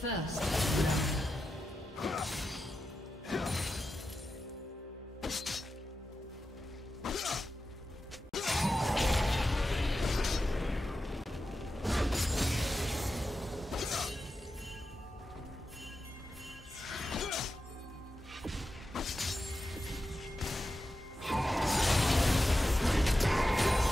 First.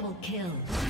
Double kill.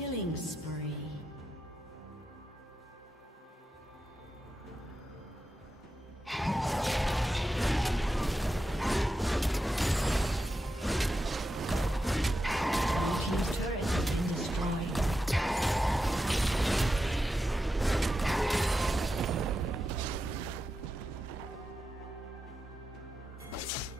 Killing spree.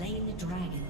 Slain the dragon.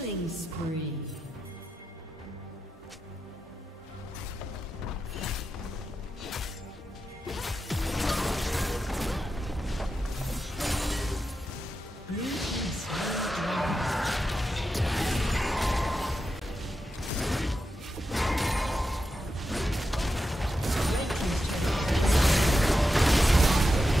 Killing spree.